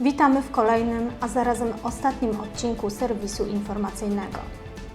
Witamy w kolejnym, a zarazem ostatnim odcinku serwisu informacyjnego.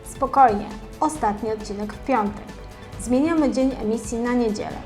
Spokojnie, ostatni odcinek w piątek. Zmieniamy dzień emisji na niedzielę.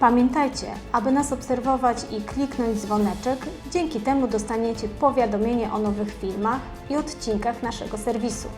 Pamiętajcie, aby nas obserwować i kliknąć dzwoneczek, dzięki temu dostaniecie powiadomienie o nowych filmach i odcinkach naszego serwisu.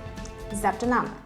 Zaczynamy!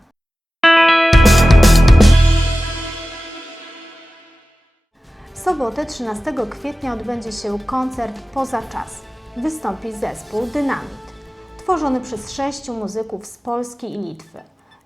W sobotę 13 kwietnia odbędzie się koncert Poza Czas. Wystąpi zespół Dynamit, tworzony przez sześciu muzyków z Polski i Litwy.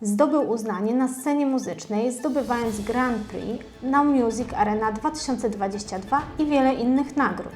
Zdobył uznanie na scenie muzycznej, zdobywając Grand Prix Now Music Arena 2022 i wiele innych nagród.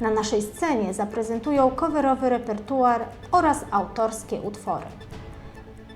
Na naszej scenie zaprezentują coverowy repertuar oraz autorskie utwory.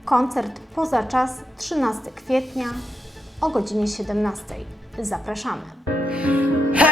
Koncert Poza Czas 13 kwietnia o godzinie 17. Zapraszamy!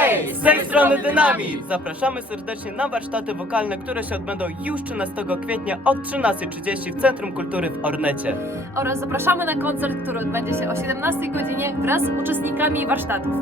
Hej, z tej strony Dynamit! Zapraszamy serdecznie na warsztaty wokalne, które się odbędą już 13 kwietnia od 13.30 w Centrum Kultury w Ornecie. oraz zapraszamy na koncert, który odbędzie się o 17 godzinie wraz z uczestnikami warsztatów.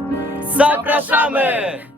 Zapraszamy!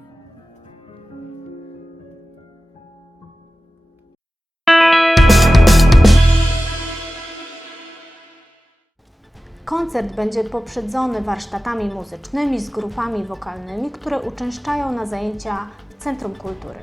Koncert będzie poprzedzony warsztatami muzycznymi z grupami wokalnymi, które uczęszczają na zajęcia w Centrum Kultury.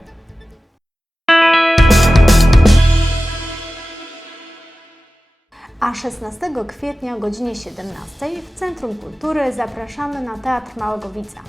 A 16 kwietnia o godzinie 17 w Centrum Kultury zapraszamy na Teatr Małego Widza.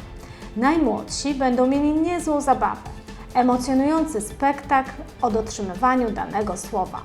Najmłodsi będą mieli niezłą zabawę, emocjonujący spektakl o dotrzymywaniu danego słowa.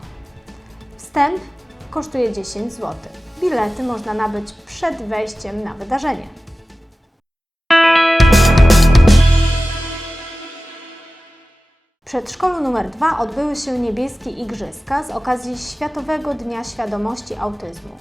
Wstęp kosztuje 10 zł. Bilety można nabyć przed wejściem na wydarzenie. W przedszkolu nr 2 odbyły się niebieskie igrzyska z okazji Światowego Dnia Świadomości Autyzmu,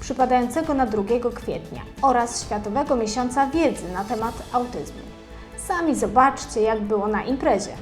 przypadającego na 2 kwietnia oraz Światowego Miesiąca Wiedzy na temat autyzmu. Sami zobaczcie, jak było na imprezie.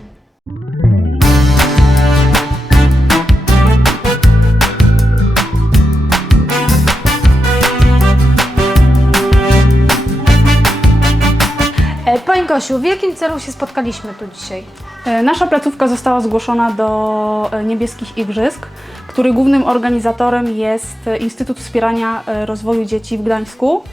Gosiu, w jakim celu się spotkaliśmy tu dzisiaj? E, Nasza placówka została zgłoszona do e, Niebieskich Igrzysk, który głównym organizatorem jest e, Instytut Wspierania Rozwoju Dzieci w Gdańsku.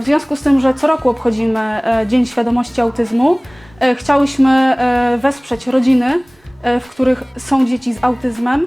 W związku z tym, że co roku obchodzimy Dzień Świadomości Autyzmu, chciałyśmy wesprzeć rodziny, w których są dzieci z autyzmem.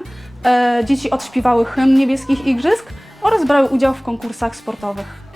Dzieci odśpiewały hymn Niebieskich Igrzysk oraz brały udział w konkursach sportowych.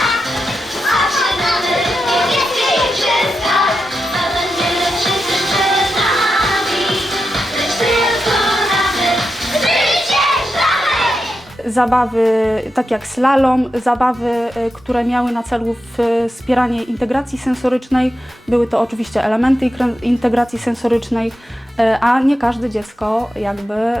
Zabawy tak jak slalom, zabawy, y, które miały na celu w- wspieranie integracji sensorycznej. Były to oczywiście elementy integracji sensorycznej, y, a nie każde dziecko jakby y,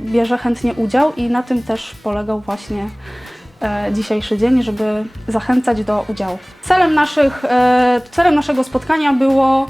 bierze chętnie udział i na tym też polegał właśnie y, dzisiejszy dzień, żeby zachęcać do udziału. Celem, naszych, y, celem naszego spotkania było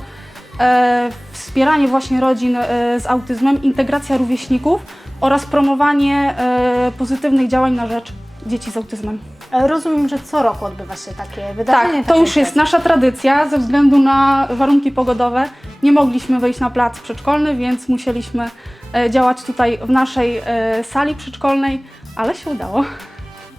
wspieranie właśnie rodzin z autyzmem, integracja rówieśników oraz promowanie e, pozytywnych działań na rzecz dzieci z autyzmem. E, Rozumiem, że co roku odbywa się takie wydarzenie. Tak, to już jest nasza tradycja. Ze względu na warunki pogodowe nie mogliśmy wejść na plac przedszkolny, więc musieliśmy e, działać tutaj w naszej sali przedszkolnej, ale się udało.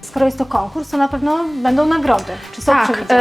Skoro jest to konkurs, to na pewno będą nagrody. Czy są Tak, przewidziane?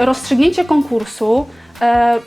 e, rozstrzygnięcie konkursu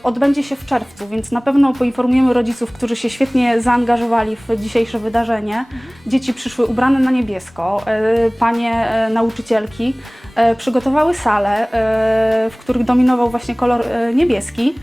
odbędzie się w czerwcu, więc na pewno poinformujemy rodziców, którzy się świetnie zaangażowali w dzisiejsze wydarzenie. Dzieci przyszły ubrane na niebiesko, e, panie e, nauczycielki e, przygotowały sale, e, w których dominował właśnie kolor e, niebieski.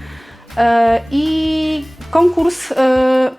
E, i konkurs e,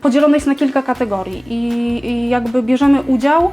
podzielony jest na kilka kategorii. I, jakby bierzemy udział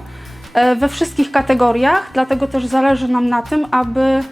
e, we wszystkich kategoriach, dlatego też zależy nam na tym, aby e,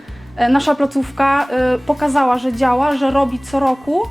nasza placówka e, pokazała, że działa, że robi co roku,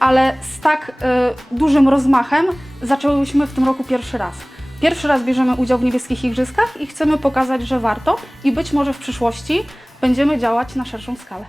ale z tak e, dużym rozmachem zaczęłyśmy w tym roku pierwszy raz. Pierwszy raz bierzemy udział w niebieskich igrzyskach i chcemy pokazać, że warto i być może w przyszłości będziemy działać na szerszą skalę.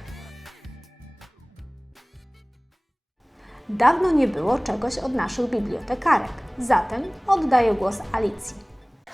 Dawno nie było czegoś od naszych bibliotekarek. Zatem oddaję głos Alicji.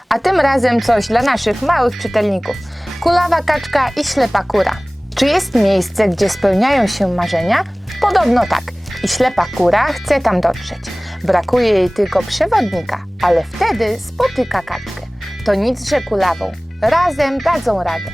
A tym razem coś dla naszych małych czytelników. Kulawa kaczka i ślepa kura. Czy jest miejsce, gdzie spełniają się marzenia? Podobno tak. I ślepa kura chce tam dotrzeć. Brakuje jej tylko przewodnika, ale wtedy spotyka kaczkę. To nic, że kulawą. Razem dadzą radę.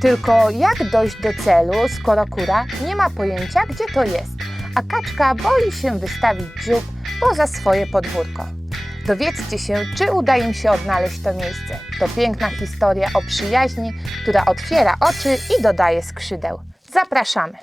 Tylko jak dojść do celu, skoro kura nie ma pojęcia, gdzie to jest, a kaczka boi się wystawić dziób poza swoje podwórko. Dowiedzcie się, czy uda im się odnaleźć to miejsce. To piękna historia o przyjaźni, która otwiera oczy i dodaje skrzydeł. Zapraszamy!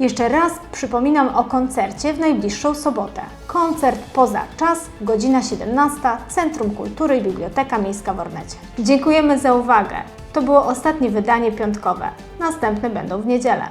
Jeszcze raz przypominam o koncercie w najbliższą sobotę. Koncert poza czas, godzina 17, Centrum Kultury i Biblioteka Miejska w Ornecie. Dziękujemy za uwagę. To było ostatnie wydanie piątkowe. Następne będą w niedzielę.